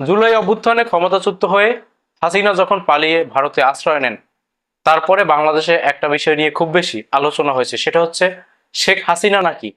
জুলাই অভ্যুত্থানে ক্ষমতাচ্যুত হয়ে হাসিনা যখন পালিয়ে ভারতে আশ্রয় নেন, তারপরে বাংলাদেশে একটা বিষয় নিয়ে খুব বেশি আলোচনা হয়েছে, সেটা হচ্ছে শেখ হাসিনা নাকি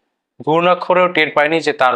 ঘূর্ণাক্ষরেও টের পায়নি যে তার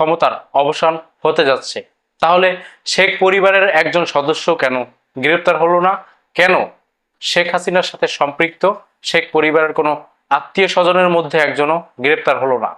ক্ষমতার অবসান হতে যাচ্ছে। তাহলে শেখ পরিবারের একজন সদস্য কেন গ্রেপ্তার হলো না? কেন শেখ হাসিনার সাথে সম্পৃক্ত শেখ পরিবারের কোনো আত্মীয় স্বজনের মধ্যে একজনও গ্রেপ্তার হলো না?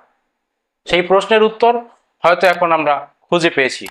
সেই প্রশ্নের উত্তর হয়তো এখন আমরা খুঁজে পেয়েছি।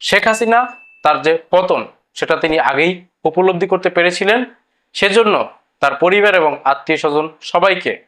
শেখ হাসিনা তার যে পতন, সেটা তিনি আগেই উপলব্ধি করতে পেরেছিলেন। সেজন্য তার পরিবার এবং আত্মীয় স্বজন সবাইকে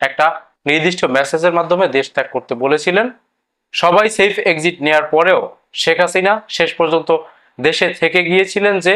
একটা নির্দিষ্ট মেসেজের মাধ্যমে দেশ ত্যাগ করতে বলেছিলেন। সবাই সেফ এক্সিট নেয়ার পরেও শেখ হাসিনা শেষ পর্যন্ত দেশে থেকে গিয়েছিলেন যে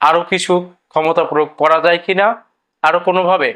আরও কিছু ক্ষমতা প্রয়োগ করা যায় কিনা আরও কোনোভাবে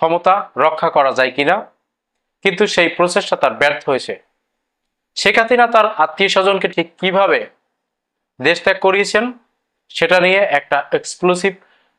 ক্ষমতা রক্ষা করা যায় কিনা। কিন্তু সেই প্রচেষ্টা তার ব্যর্থ হয়েছে। শেখ হাসিনা তার আত্মীয় স্বজনকে ঠিক কীভাবে দেশ ত্যাগ করিয়েছেন, সেটা নিয়ে একটা এক্সক্লুসিভ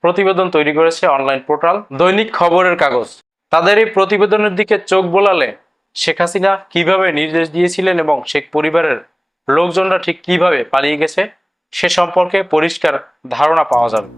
প্রতিবেদন তৈরি করেছে অনলাইন পোর্টাল দৈনিক খবরের কাগজ। তাদের এই প্রতিবেদনের দিকে চোখ বোলালে শেখ হাসিনা কীভাবে নির্দেশ দিয়েছিলেন এবং শেখ পরিবারের লোকজনরা ঠিক কীভাবে পালিয়ে গেছে, সে সম্পর্কে পরিষ্কার ধারণা পাওয়া যাবে।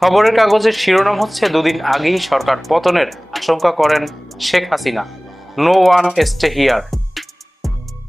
খবরের কাগজের শিরোনাম হচ্ছে, দুদিন আগেই সরকার পতনের আশঙ্কা করেন Sheikh Hasina. No one stay here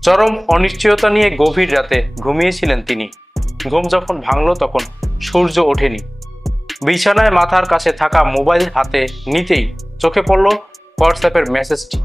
চরম অনিশ্চয়তা নিয়ে গভীর রাতে ঘুমিয়েছিলেন তিনি। ঘুম যখন ভাঙল তখন সূর্য ওঠেনি। বিছানায় মাথার কাছে থাকা মোবাইল হাতে নিতেই চোখে পড়ল হোয়াটসঅ্যাপের মেসেজটি।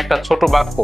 একটা ছোট বাক্য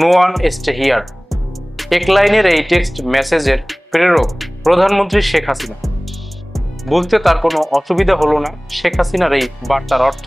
নো ওয়ান স্টে হিয়ার এক লাইনের এই টেক্সট মেসেজের প্রেরক প্রধানমন্ত্রী শেখ হাসিনা। বুঝতে তার কোনো অসুবিধা হলো না শেখ হাসিনার এই বার্তার অর্থ।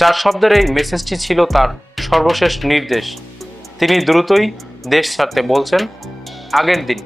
চার শব্দের এই মেসেজটি ছিল তার সর্বশেষ নির্দেশ। তিনি দ্রুতই দেশ ছাড়তে বলছেন, আগের দিন,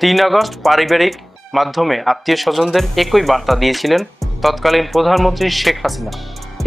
তিন আগস্ট পারিবারিক মাধ্যমে আত্মীয় স্বজনদের একই বার্তা দিয়েছিলেন তৎকালীন প্রধানমন্ত্রী শেখ হাসিনা।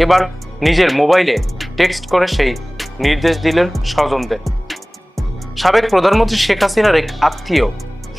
এবার নিজের মোবাইলে টেক্সট করে সেই নির্দেশ দিলেন স্বজনদের। সাবেক প্রধানমন্ত্রী শেখ হাসিনার এক আত্মীয়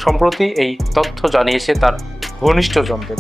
সম্প্রতি এই তথ্য জানিয়েছে তার ঘনিষ্ঠজনদের।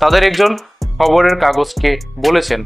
তাদের একজন খবরের কাগজকে বলেছেন,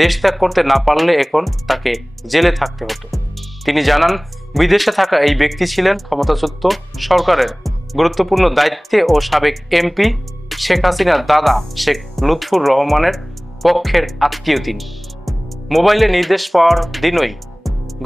দেশ ত্যাগ করতে না পারলে এখন তাকে জেলে থাকতে হতো। তিনি জানান, বিদেশে থাকা এই ব্যক্তি ছিলেন ক্ষমতাচ্যুত সরকারের গুরুত্বপূর্ণ দায়িত্বে ও সাবেক এমপি শেখ হাসিনার দাদা শেখ লুৎফুর রহমানের পক্ষের আত্মীয় তিনি। মোবাইলে নির্দেশ পাওয়ার দিনই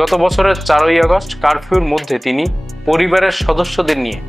গত বছরের চারই আগস্ট কারফিউর মধ্যে তিনি পরিবারের সদস্যদের নিয়ে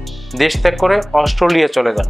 দেশ ত্যাগ করে অস্ট্রেলিয়া চলে যান।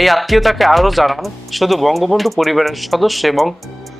এই আত্মীয়তাকে আরও জানান, শুধু বঙ্গবন্ধু পরিবারের সদস্য এবং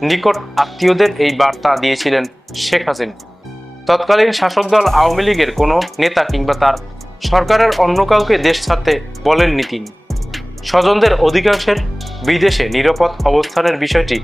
নিকট আত্মীয়দের এই বার্তা দিয়েছিলেন শেখ হাসিনা। তৎকালীন শাসক দল আওয়ামী লীগের কোনো নেতা কিংবা তার সরকারের অন্য কাউকে দেশ ছাড়তে বলেননি তিনি। স্বজনদের অধিকাংশের বিদেশে নিরাপদ অবস্থানের বিষয়টি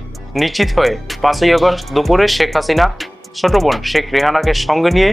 নিশ্চিত হয়ে পাঁচই আগস্ট দুপুরে শেখ হাসিনা, ছোট বোন শেখ রেহানাকে সঙ্গে নিয়ে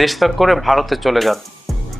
দেশত্যাগ করে ভারতে চলে যান।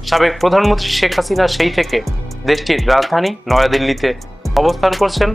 সাবেক প্রধানমন্ত্রী শেখ হাসিনা সেই থেকে দেশটির রাজধানী নয়াদিল্লিতে অবস্থান করছেন।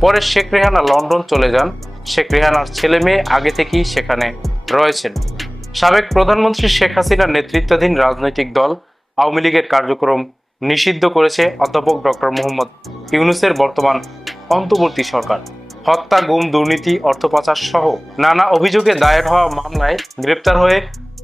পরে শেখ রেহানা লন্ডন চলে যান। শেখ রেহানার ছেলে মেয়ে আগে থেকেই সেখানে রয়েছেন। সাবেক প্রধানমন্ত্রী শেখ হাসিনার নেতৃত্বাধীন রাজনৈতিক দল আওয়ামী লীগের কার্যক্রম নিষিদ্ধ করেছে অধ্যাপক ডক্টর মোহাম্মদ ইউনুসের বর্তমান অন্তর্বর্তী সরকার। হত্যা, গুম, দুর্নীতি, অর্থ পাচার সহ নানা অভিযোগে দায়ের হওয়া মামলায় গ্রেপ্তার হয়ে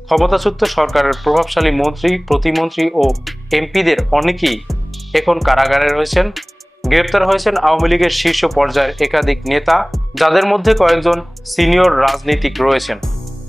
ক্ষমতাচ্যুত সরকারের প্রভাবশালী মন্ত্রী, প্রতিমন্ত্রী ও এমপিদের অনেকেই এখন কারাগারে রয়েছেন। গ্রেপ্তার হয়েছেন আওয়ামী লীগের শীর্ষ পর্যায়ের একাধিক নেতা, যাদের মধ্যে কয়েকজন সিনিয়র রাজনীতিক রয়েছেন।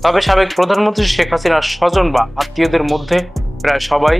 তবে সাবেক প্রধানমন্ত্রী শেখ হাসিনার স্বজন বা আত্মীয়দের মধ্যে প্রায় সবাই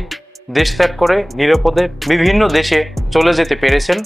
দেশ ত্যাগ করে নিরাপদে বিভিন্ন দেশে চলে যেতে পেরেছেন।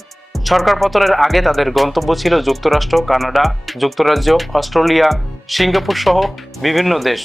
সরকার পতনের আগে তাদের গন্তব্য ছিল যুক্তরাষ্ট্র, কানাডা, যুক্তরাজ্য, অস্ট্রেলিয়া, সিঙ্গাপুর সহ বিভিন্ন দেশ।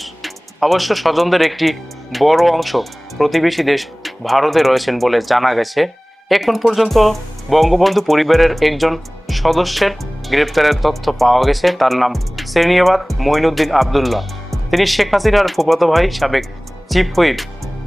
অবশ্য স্বজনদের একটি বড় অংশ প্রতিবেশী দেশ ভারতে রয়েছেন বলে জানা গেছে। এখন পর্যন্ত বঙ্গবন্ধু পরিবারের একজন সদস্যের গ্রেপ্তারের তথ্য পাওয়া গেছে। তার নাম সেনিয়াবাদ মঈনুদ্দিন আবদুল্লাহ। তিনি শেখ হাসিনার ফুফাতো ভাই সাবেক চিফ হুইপ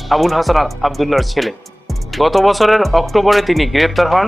আবুল হাসান আবদুল্লার ছেলে। গত বছরের অক্টোবরে তিনি গ্রেপ্তার হন।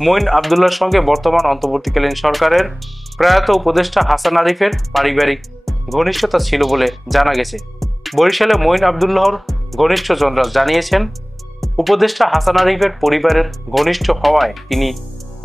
মঈন আবদুল্লার সঙ্গে বর্তমান অন্তর্বর্তীকালীন সরকারের প্রয়াত উপদেষ্টা হাসান আরিফের পারিবারিক ঘনিষ্ঠতা ছিল বলে জানা গেছে। বরিশালে মঈন আবদুল্লাহর ঘনিষ্ঠ ঘনিষ্ঠজনরা জানিয়েছেন, উপদেষ্টা হাসান আরিফের পরিবারের ঘনিষ্ঠ হওয়ায় তিনি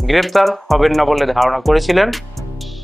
গ্রেপ্তার হবেন না বলে ধারণা করেছিলেন।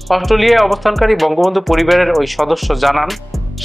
অস্ট্রেলিয়ায় অবস্থানকারী বঙ্গবন্ধু পরিবারের ওই সদস্য জানান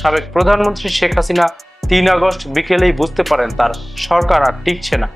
সাবেক প্রধানমন্ত্রী শেখ হাসিনা তিন আগস্ট বিকেলেই বুঝতে পারেন তার সরকার আর টিকছে না।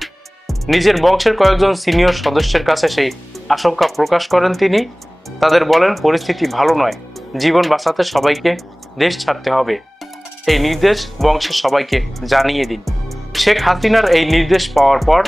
নিজের বংশের কয়েকজন সিনিয়র সদস্যের কাছে সেই আশঙ্কা প্রকাশ করেন তিনি। তাদের বলেন, পরিস্থিতি ভালো নয়। জীবন বাঁচাতে সবাইকে দেশ ছাড়তে হবে। এই নির্দেশ বংশের সবাইকে জানিয়ে দিন। শেখ হাসিনার এই নির্দেশ পাওয়ার পর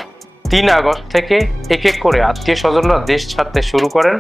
তিন আগস্ট থেকে এক এক করে আত্মীয় স্বজনরা দেশ ছাড়তে শুরু করেন।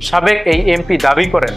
সাবেক এই এমপি দাবি করেন,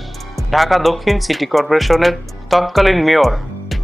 ঢাকা দক্ষিণ সিটি কর্পোরেশনের তৎকালীন মেয়র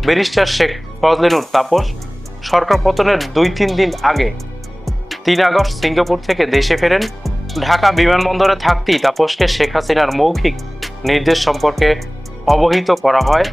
ব্যারিস্টার শেখ ফজলিনুর তাপস সরকার পতনের দুই তিন দিন আগে তিন আগস্ট সিঙ্গাপুর থেকে দেশে ফেরেন। ঢাকা বিমানবন্দরে থাকতেই তাপসকে শেখ হাসিনার মৌখিক নির্দেশ সম্পর্কে অবহিত করা হয়।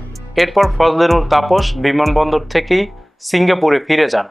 এরপর ফজলেনুর তাপস বিমানবন্দর থেকেই সিঙ্গাপুরে ফিরে যান।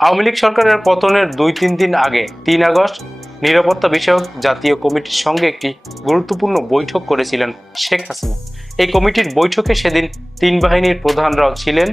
আওয়ামী লীগ সরকারের পতনের দুই তিন দিন আগে তিন আগস্ট নিরাপত্তা বিষয়ক জাতীয় কমিটির সঙ্গে একটি গুরুত্বপূর্ণ বৈঠক করেছিলেন শেখ হাসিনা। এই কমিটির বৈঠকে সেদিন তিন বাহিনীর প্রধানরাও ছিলেন।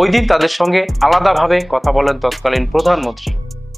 ওই দিন তাদের সঙ্গে আলাদাভাবে কথা বলেন তৎকালীন প্রধানমন্ত্রী।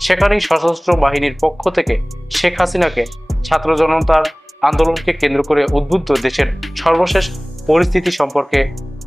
সেখানেই সশস্ত্র বাহিনীর পক্ষ থেকে শেখ হাসিনাকে ছাত্র জনতার আন্দোলনকে কেন্দ্র করে উদ্বুদ্ধ দেশের সর্বশেষ পরিস্থিতি সম্পর্কে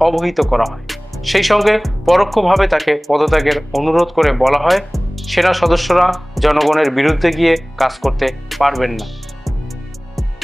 অবহিত করা হয়। সেই সঙ্গে পরোক্ষভাবে তাকে পদত্যাগের অনুরোধ করে বলা হয় সেনা সদস্যরা জনগণের বিরুদ্ধে গিয়ে কাজ করতে পারবেন না।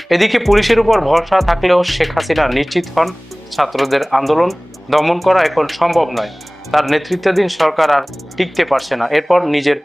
এদিকে পুলিশের উপর ভরসা থাকলেও শেখ হাসিনা নিশ্চিত হন ছাত্রদের আন্দোলন দমন করা এখন সম্ভব নয়। তার নেতৃত্বাধীন সরকার আর টিকতে পারছে না। এরপর নিজের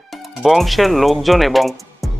বংশের লোকজন এবং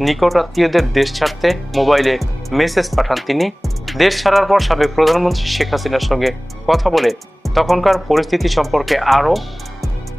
নিকটাত্মীয়দের দেশ ছাড়তে মোবাইলে মেসেজ পাঠান তিনি। দেশ ছাড়ার পর সাবেক প্রধানমন্ত্রী শেখ হাসিনার সঙ্গে কথা বলে তখনকার পরিস্থিতি সম্পর্কে আরও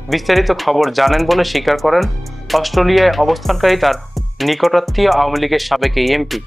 বিস্তারিত খবর জানেন বলে স্বীকার করেন অস্ট্রেলিয়ায় অবস্থানকারী তার নিকটাত্মীয় আওয়ামী লীগের সাবেক এমপি।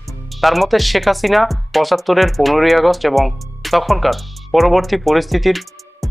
তার মতে শেখ হাসিনা পঁচাত্তরের পনেরোই আগস্ট এবং তখনকার পরবর্তী পরিস্থিতির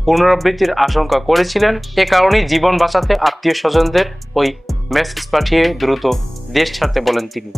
পুনরাবৃত্তির আশঙ্কা করেছিলেন। এ কারণেই জীবন বাঁচাতে আত্মীয় স্বজনদের ওই মেসেজ পাঠিয়ে দ্রুত দেশ ছাড়তে বলেন তিনি।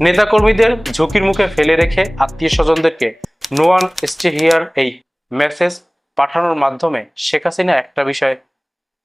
নেতাকর্মীদের ঝুঁকির মুখে ফেলে রেখে আত্মীয় স্বজনদেরকে নোয়ান স্টে হিয়ার এই মেসেজ পাঠানোর মাধ্যমে শেখ হাসিনা একটা বিষয়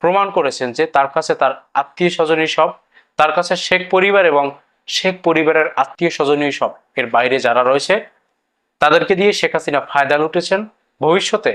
প্রমাণ করেছেন যে তার কাছে তার আত্মীয় স্বজনই সব, তার কাছে শেখ পরিবার এবং শেখ পরিবারের আত্মীয় স্বজনই সব। এর বাইরে যারা রয়েছে, তাদেরকে দিয়ে শেখ হাসিনা ফায়দা লুটেছেন। ভবিষ্যতে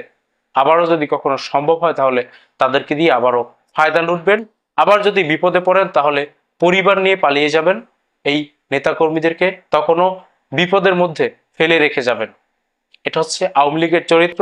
আবারও যদি কখনো সম্ভব হয়, তাহলে তাদেরকে দিয়ে আবারও ফায়দা লুটবেন। আবার যদি বিপদে পড়েন, তাহলে পরিবার নিয়ে পালিয়ে যাবেন। এই নেতাকর্মীদেরকে তখনও বিপদের মধ্যে ফেলে রেখে যাবেন। এটা হচ্ছে আওয়ামী লীগের চরিত্র,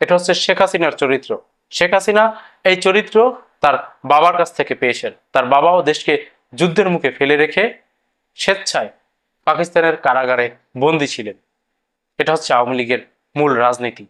এটা হচ্ছে শেখ হাসিনার চরিত্র। শেখ হাসিনা এই চরিত্র তার বাবার কাছ থেকে পেয়েছেন। তার বাবাও দেশকে যুদ্ধের মুখে ফেলে রেখে স্বেচ্ছায় পাকিস্তানের কারাগারে বন্দী ছিলেন। এটা হচ্ছে আওয়ামী লীগের মূল রাজনীতি।